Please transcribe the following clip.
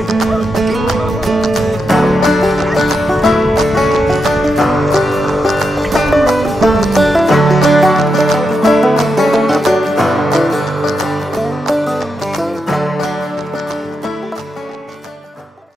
Hey.